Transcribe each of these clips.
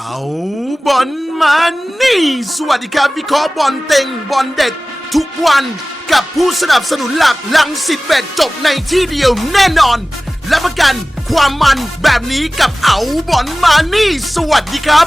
เอาบอลมานี่ สวัสดีครับวิเคราะห์บอลเต็งบอลเด็ด ทุกวันกับผู้สนับสนุนหลักลังสิบเบ็ดจบในที่เดียวแน่นอน รับประกันความมันแบบนี้กับเอาบอลมานี่ สวัสดีครับ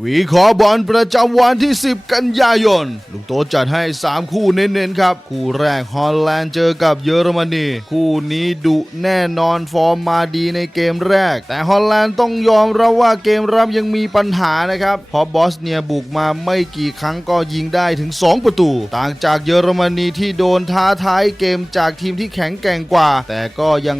วิเคบอลประจำวันที่ 10 กันยายนลุงโต๊จัดให้ 3 คู่เน้นๆครับ คู่แรกฮอลแลนด์เจอกับเยอรมนี คู่นี้ดุแน่นอนฟอร์มมาดีในเกมแรก แต่ฮอลแลนด์ต้องยอมรับว่าเกมรับยังมีปัญหานะครับ เพราะบอสเนียบุกมาไม่กี่ครั้งก็ยิงได้ถึง 2 ประตู ต่างจากเยอรมนีที่โดนท้าทายเกมจากทีมที่แข็งแกร่งกว่า แต่ก็ยัง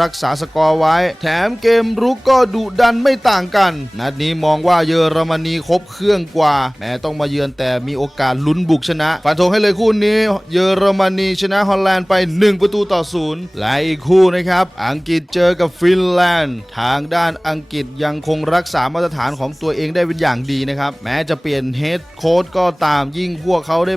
รักษาสกอร์ไว้ แถมเกมรุกก็ดุดันไม่ต่างกัน นัดนี้มองว่าเยอรมนีครบเครื่องกว่า แม้ต้องมาเยือนแต่มีโอกาสลุ้นบุกชนะ ฟันธงให้เลยคู่นี้ เยอรมนีชนะฮอลแลนด์ไป 1 ประตูต่อศูนย์และอีกคู่นะครับ อังกฤษเจอกับฟินแลนด์ ทางด้านอังกฤษยังคงรักษามาตรฐานของตัวเองได้เป็นอย่างดีนะครับ แม้จะเปลี่ยนเฮดโค้ชก็ตามยิ่งพวกเขาได้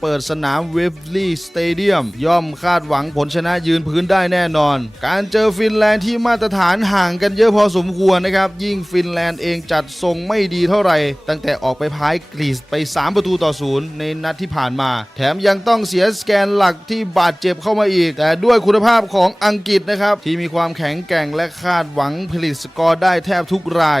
เปิดสนามเวฟลีย์สเตเดียมย่อมคาดหวังผลชนะยืนพื้นได้แน่นอน การเจอฟินแลนด์ที่มาตรฐานห่างกันเยอะพอสมควรนะครับ ยิ่งฟินแลนด์เองจัดทรงไม่ดีเท่าไหร่ ตั้งแต่ออกไปพายกรีซไป 3 ประตูต่อศูนย์ในนัดที่ผ่านมา แถมยังต้องเสียสแกนหลักที่บาดเจ็บเข้ามาอีก แต่ด้วยคุณภาพของอังกฤษนะครับ ที่มีความแข็งแกร่งและคาดหวังผลิตสกอร์ได้แทบทุกราย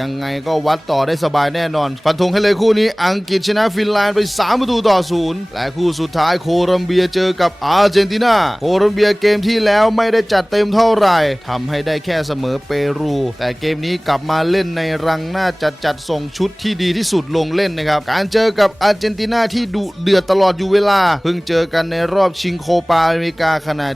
ยังไงก็วัดต่อได้สบายแน่นอน ฟันธงให้เลยคู่นี้อังกฤษชนะฟินแลนด์ไป 3 ประตูต่อศูนย์และคู่สุดท้ายโคลัมเบียเจอกับอาร์เจนตินาโคลัมเบียเกมที่แล้วไม่ได้จัดเต็มเท่าไหร่ทำให้ได้แค่เสมอเปรู แต่เกมนี้กลับมาเล่นในรังหน้าจัดจัดส่งชุดที่ดีที่สุดลงเล่นนะครับ การเจอกับอาร์เจนตินาที่ดุเดือดตลอดอยู่เวลา เพิ่งเจอกันในรอบชิงโคปาอเมริกาขณะ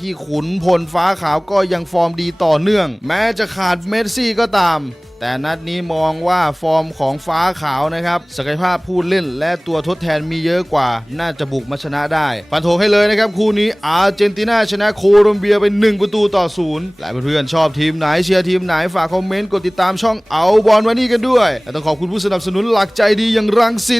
ที่ขุนพลฟ้าขาวก็ยังฟอร์มดีต่อเนื่อง แม้จะขาดเมสซี่ก็ตาม แต่นัดนี้มองว่าฟอร์มของฟ้าขาวนะครับ ศักยภาพผู้เล่นและตัวทดแทนมีเยอะกว่า น่าจะบุกมาชนะได้ฟันธงให้เลยนะครับ คู่นี้อาร์เจนตินาชนะโคลอมเบียไป 1 ประตูต่อศูนย์และเพื่อนๆชอบทีมไหนเชียร์ทีมไหนฝากคอมเมนต์กดติดตามช่องเอาบอลวันนี้กันด้วยและต้องขอบคุณผู้สนับสนุนหลักใจดีอย่างรังสิ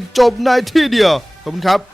ตจบในที่เดียวขอบคุณครับ